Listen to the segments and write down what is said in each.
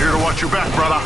Here to watch your back, brother.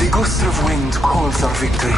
The gust of wind calls our victory.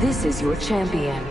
This is your champion.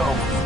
Victory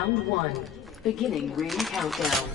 Round one. Beginning ring countdown.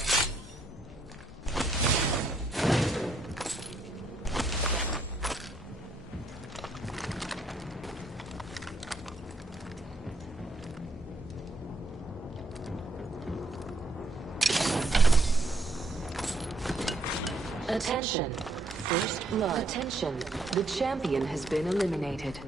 Attention. First blood. Attention. The champion has been eliminated.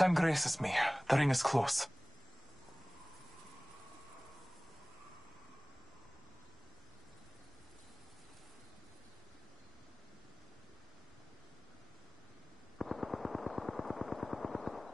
Time graces me. The ring is close.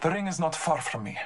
The ring is not far from me.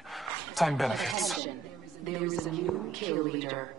Time benefits. Attention. There is a new kill leader.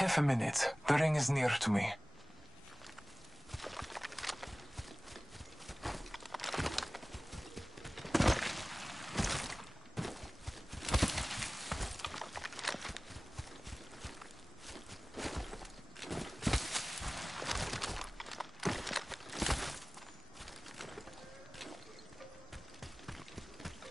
Half a minute. The ring is near to me.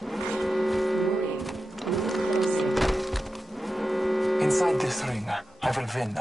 Warning. Ring closing. Inside this ring, I will win.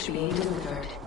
Package being delivered.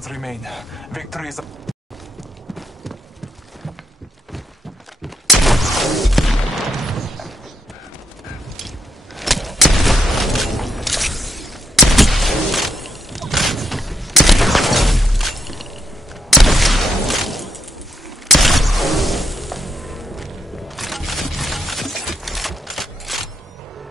Half remain. Victory is.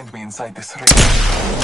Find me inside this ring.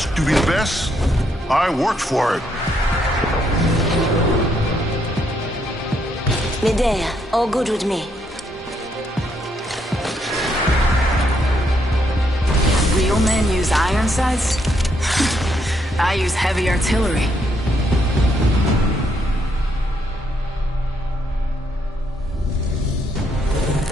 I to be the best. I worked for it. Medea, all good with me. Real men use iron sights? I use heavy artillery.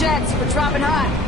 Jets, we're dropping hot.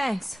Thanks.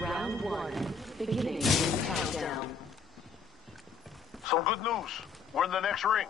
Round one. Beginning ring countdown. Some good news. We're in the next ring.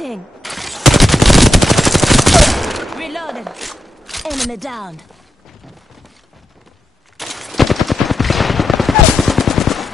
Shooting. Reloading. Enemy down.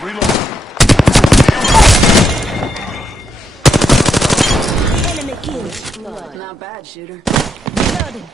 Reload. Enemy killed. Not bad, shooter. Reloading.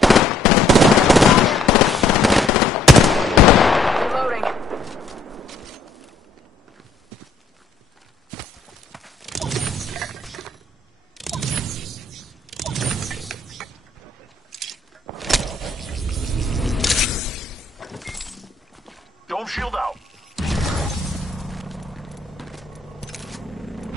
Dome shield out.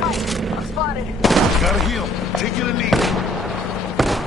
I'm spotted. Gotta heal. Taking a knee.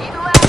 Even left.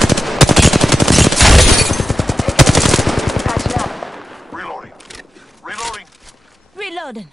Patching up. Reloading. Reloading. Reloading.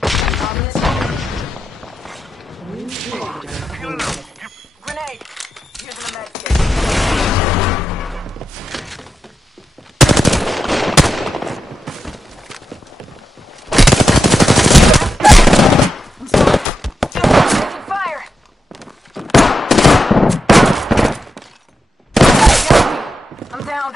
Communist Healing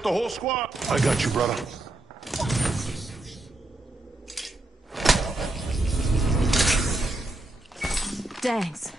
Took out the whole squad. I got you, brother. Thanks.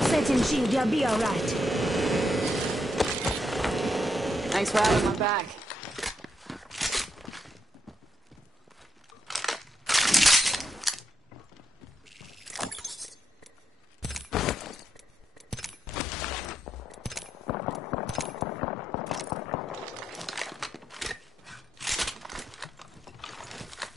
Setting shield, you'll be alright. Thanks for having my back.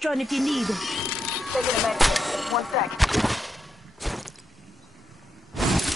Help drone if you need. Taking a med. One sec.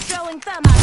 Throwing thermite.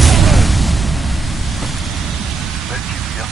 Thank you, yeah.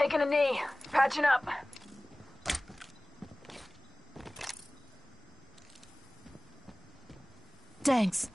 Taking a knee. Patching up. Thanks.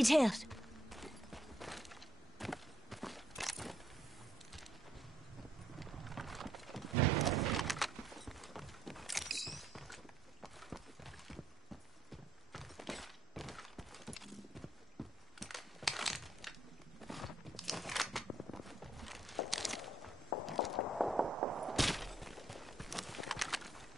I need help.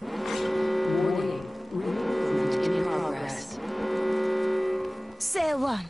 Warning. Ring movement in progress. Say one.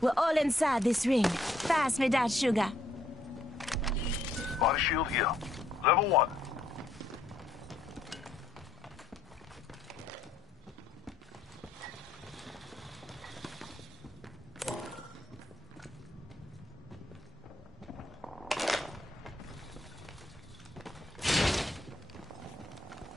We're all inside this ring. Pass me that sugar. Body shield here. Level one.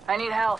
I need help.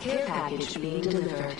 Care package being delivered.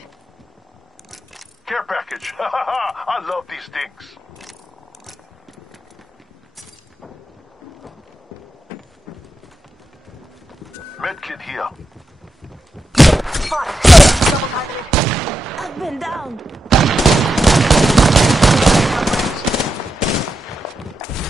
Care package. I love these things. Medkit here. Up and down.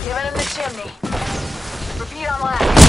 Giving him the chimney. Repeat on last.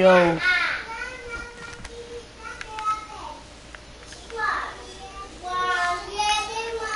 Yo.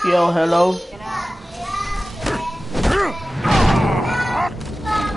Yo, hello.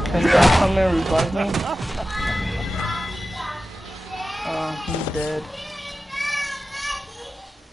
Can guys come and revive me? Uh, he's dead.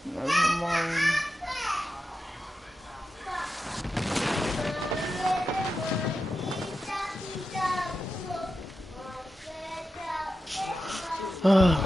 Never mind. Attack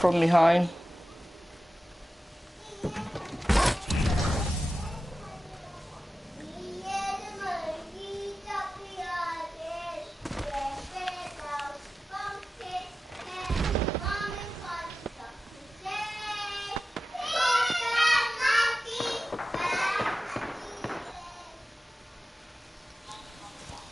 from behind.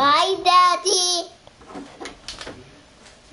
Bye, Daddy.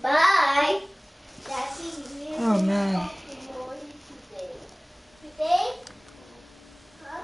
Bye. Daddy, Oh man. Today? Huh?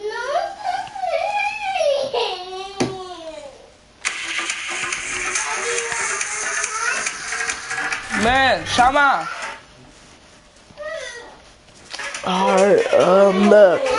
No. Man, Shama. Alright, I'm back.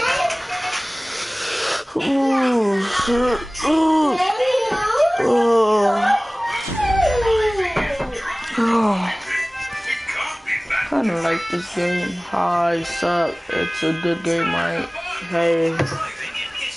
Game. Hi, suck. It's a good game, right? Hey,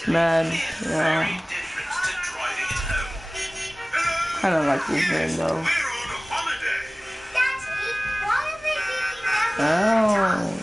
man, yeah. Kinda like this game though. Oh,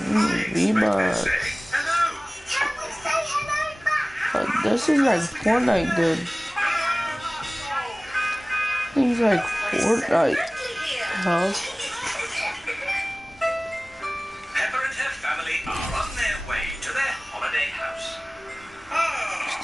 V-Bucks. But this is like Fortnite, dude. Things like Fortnite. Huh?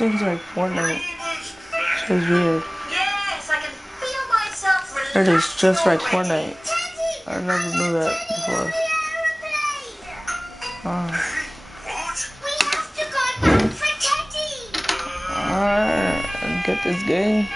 Thing's like Fortnite. So weird. Yes, I can feel myself It is just like Fortnite. I never knew that before. What? We have to go back for Teddy. Ah. Alright, get this game.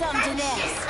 Something else.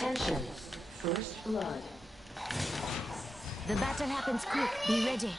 Attention. First blood. The battle happens quick. Be ready.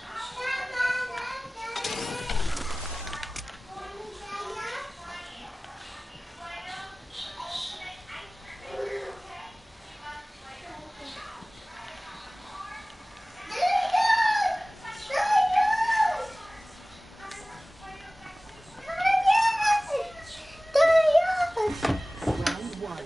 Round one.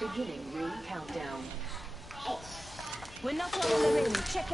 Beginning ring countdown. We're not all in the ring. Check your position. I have no guns. Happy shop, happy shop, happy shop, I mean the hand of it, show you your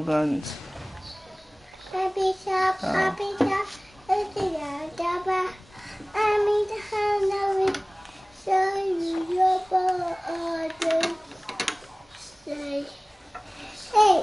body. Say, hey, see the hand so you bought all the side. Hey,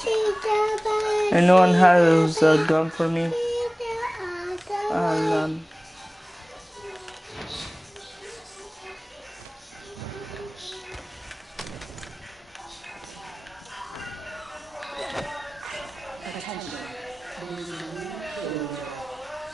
cheese. Anyone has a gun for me?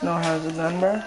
No has a number.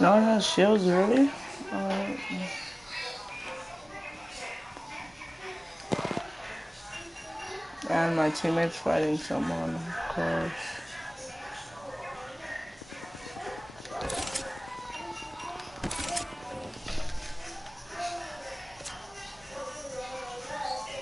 No one has shields really? Uh, And my teammate's fighting someone, of course.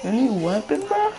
Any weapon, bro?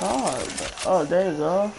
God. Oh, there you go.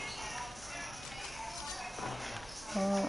Uh,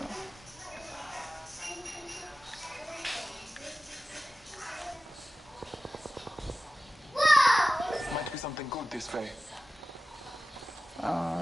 something good this way. Alright.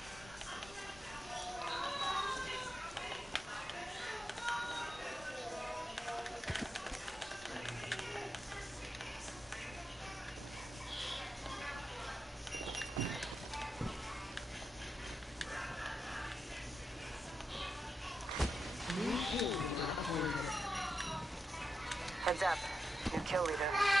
Kill leader.